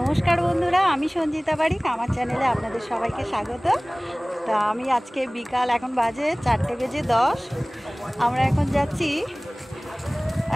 নমস্কার বন্ধুরা, আমি সঞ্জিতা বারিক, আমার চ্যানেলে আপনাদের সবাইকে স্বাগত। তা আমি আজকে বিকাল এখন বাজে চারটে বেজে দশ। আমরা এখন যাচ্ছি,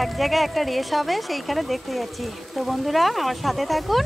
এক জায়গায় একটা রেস হবে, সেইখানে দেখতে যাচ্ছি। তো বন্ধুরা, আমার সাথে থাকুন,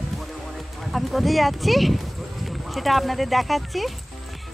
আমি কোথায় যাচ্ছি সেটা আপনাদের দেখাচ্ছি।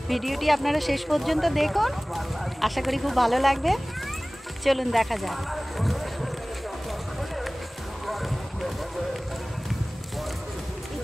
ভিডিওটি আপনারা শেষ পর্যন্ত দেখুন, আশা করি খুব ভালো লাগবে। চলুন দেখা যাক।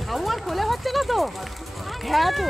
আমার খোলা হচ্ছে না তো? হ্যাঁ তো।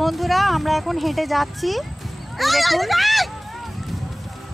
বন্ধুরা, আমরা এখন হেঁটে যাচ্ছি।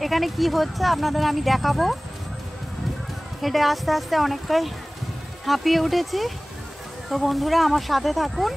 এখানে কি হচ্ছে আপনাদের আমি দেখাবো। হেঁটে আস্তে আস্তে অনেকটাই হাঁপিয়ে উঠেছি। তো বন্ধুরা, আমার সাথে থাকুন।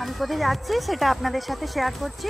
আমি কোথায় যাচ্ছি সেটা আপনাদের সাথে শেয়ার করছি।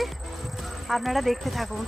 আপনারা দেখতে থাকুন।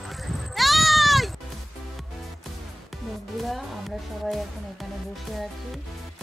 বন্ধুরা, আমরা সবাই এখন এখানে বসে আছি।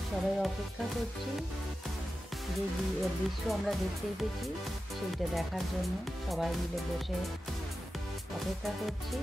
সবাই অপেক্ষা করছি। যে দৃশ্য আমরা দেখতে এসেছি, সেইটা দেখার জন্য সবাই মিলে বসে অপেক্ষা করছি।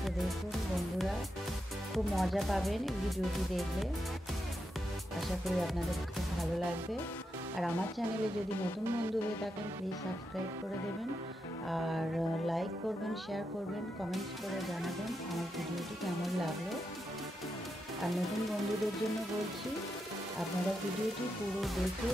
তো দেখুন বন্ধুরা, খুব মজা পাবেন ভিডিওটি দেখলে। আশা করি আপনাদের খুব ভালো লাগবে। আর আমার চ্যানেলে যদি নতুন বন্ধু হয়ে থাকেন প্লিজ সাবস্ক্রাইব করে দেবেন। আর লাইক করবেন শেয়ার করবেন কমেন্টস করে জানাবেন আমার ভিডিওটি কেমন লাগল। আর নতুন বন্ধুদের জন্য বলছি আপনারা ভিডিওটি পুরো দেখে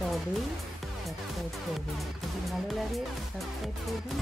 তবেই সাবস্ক্রাইব করবেন। যদি ভালো লাগে সাবস্ক্রাইব করবেন।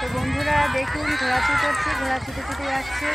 তো বন্ধুরা, দেখুন ঘোরা ছুটে ঘোরা ছুটে ছুটে ছুটে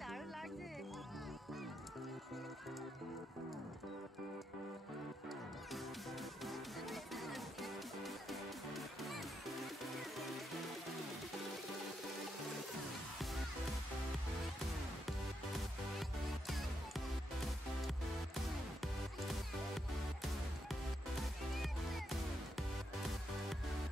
দারুণ লাগছে।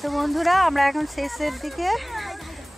তো বন্ধুরা আমরা এখন শেষের দিকে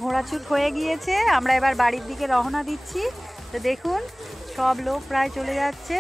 ঘোড়াছুট হয়ে গিয়েছে। আমরা এবার বাড়ির দিকে রওনা দিচ্ছি। তো দেখুন সব লোক প্রায় চলে যাচ্ছে।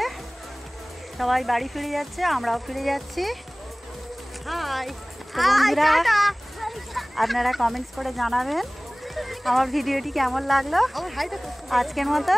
সবাই বাড়ি ফিরে যাচ্ছে আমরাও ফিরে যাচ্ছি। বন্ধুরা আপনারা কমেন্টস করে জানাবেন আমার ভিডিওটি কেমন লাগল। আজকের মতো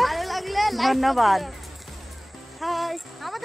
ধন্যবাদ।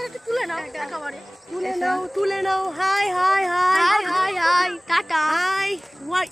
একটু তুলে নাও। একেবারে তুলে নাও তুলে নাও। Hi hi hi. Hi hi hi tata. Hi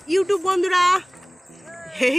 YouTube বন্ধুরা। এই